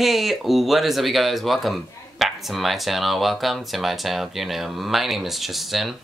Hey, what is up you guys? Welcome back to my channel. Welcome to my channel if you're new. My name is Tristan.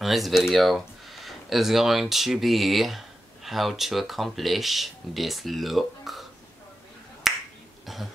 And this video is going to be how to accomplish this look.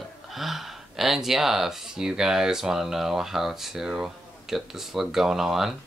and yeah, if you guys want to know how to get this look going on,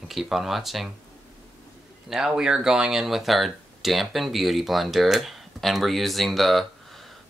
and keep on watching. Now we are going in with our Dampen Beauty Blender and we're using the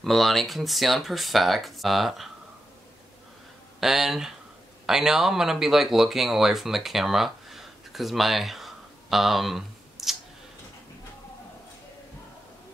Milani Conceal and Perfect. Uh, and I know I'm gonna be like looking away from the camera because my um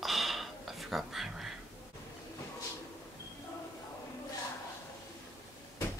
I forgot primer.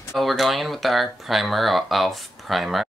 So we're going in with our primer, e.l.f. primer.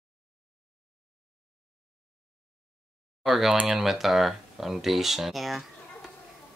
We're going in with our foundation. Yeah.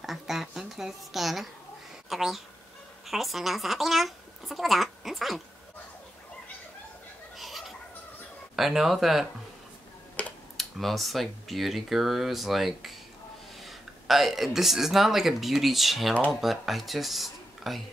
Buff that into the skin. Every person knows that, but you know, some people don't. That's fine. I know that most like beauty gurus like I this is not like a beauty channel but I just I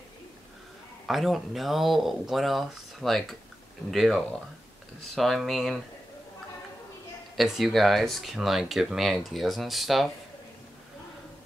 I don't know what else to like do so I mean if you guys can like give me ideas and stuff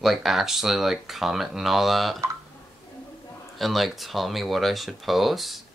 like actually like comment and all that and like tell me what I should post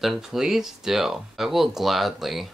then please do. I will gladly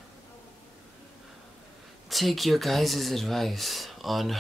take your guys' advice on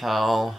how,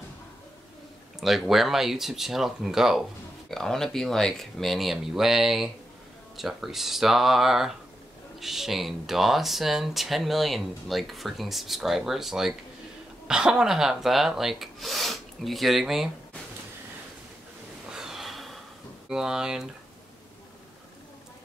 like, where my YouTube channel can go. I want to be like Manny MUA, Jeffree Star, Shane Dawson, 10 million, like, freaking subscribers. Like, I want to have that. Like, you kidding me? Blind.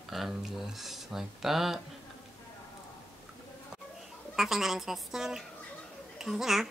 I'm just like that. Buffing that into the skin. Cause, you know,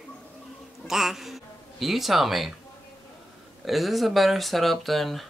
duh. You tell me. Is this a better setup than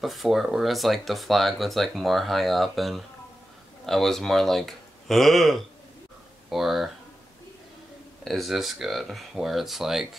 before where it's like the flag was like more high up and I was more like or is this good where it's like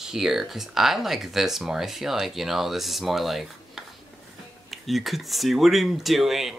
here because I like this more I feel like you know this is more like you could see what I'm doing.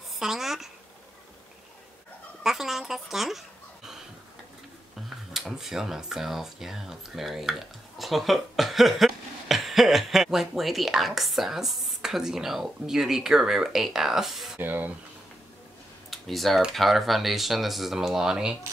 Setting that. Buffing that into the skin. Mm-hmm. I'm feeling myself. Yeah, Mary. Wipe away the excess, cause you know, beauty guru AF. Yeah. These are powder foundation. This is the Milani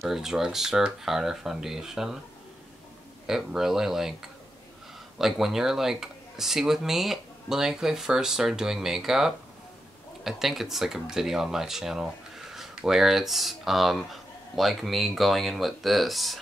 for drugstore powder foundation. It really like, like when you're like, see with me, when I first started doing makeup, I think it's like a video on my channel where it's um, like me going in with this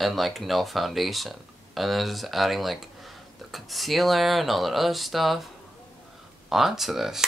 and like no foundation. And then just adding like the concealer and all that other stuff onto this.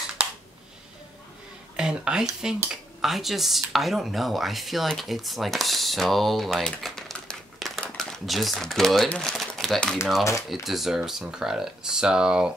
And I think I just I don't know. I feel like it's like so like just good that you know it deserves some credit so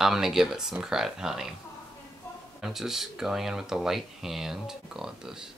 I'm gonna give it some credit, honey. I'm just going in with the light hand. Go with this.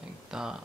Like that.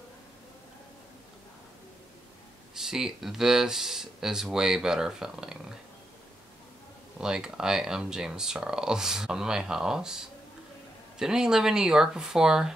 See, this is way better filming. Like, I am James Charles. On my house? Didn't he live in New York before?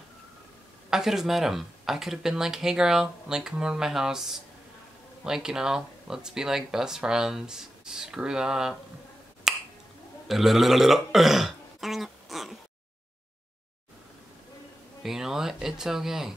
I could have met him. I could have been like, hey girl, like, come over to my house. Like, you know, let's be like best friends. Screw that. But you know what? It's okay.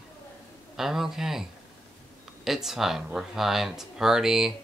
I'm okay. It's fine. We're fine. It's a party.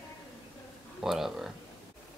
Whatever.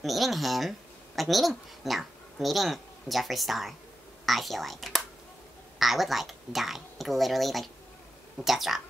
Meeting him? Like meeting? No. Meeting Jeffree Star, I feel like. I would like die. Like literally like death drop.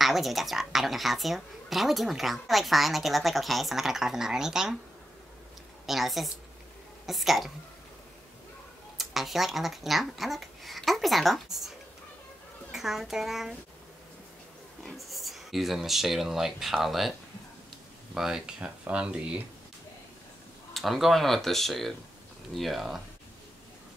I would do a death drop. I don't know how to, but I would do one, girl. Like fine, like they look like okay, so I'm not gonna carve them out or anything. You know, this is this is good. I feel like I look, you know, I look, I look presentable. Just comb through them. Using the Shade and Light palette by Kat Von D. I'm going with this shade. Yeah.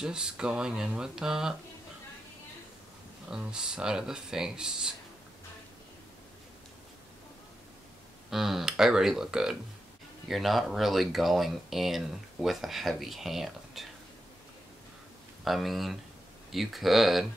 Just going in with that on the side of the face. Mm, I already look good. You're not really going in with a heavy hand. I mean, you could.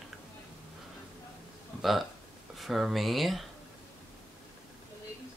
But for me,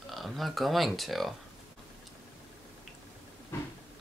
I'm not going to.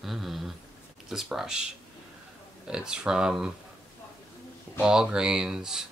Mm. This brush. It's from Walgreens.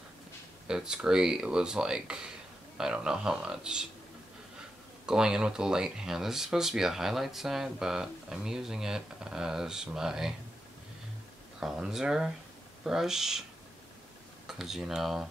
It's great. It was like, I don't know how much. Going in with the light hand. This is supposed to be a highlight side, but I'm using it as my bronzer brush. Because, you know,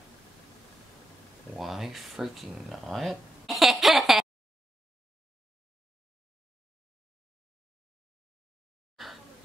why freaking not?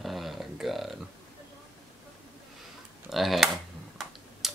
oh, God. Okay.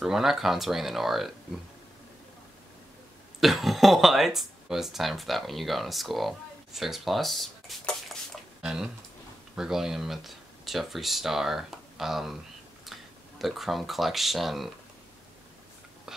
We're not contouring the Nord. what? It was time for that when you go into school. Fix Plus. And we're going in with Jeffree Star. Um, the Chrome Collection.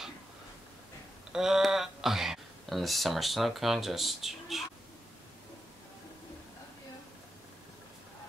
Uh, okay. And the Summer Snow Cone just...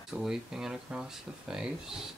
Sweeping it across the face.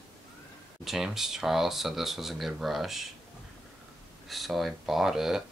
James Charles said this was a good brush. So I bought it.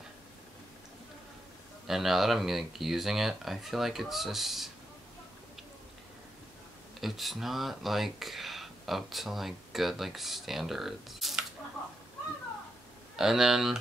And now that I'm like using it, I feel like it's just it's not like up to like good like standards. And then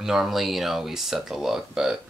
normally, you know, we set the look, but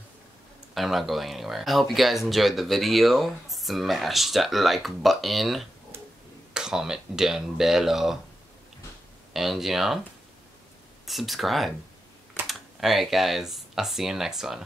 I'm not going anywhere. I hope you guys enjoyed the video. Smash that like button. Comment down below. And you know, subscribe. Alright guys, I'll see you next one.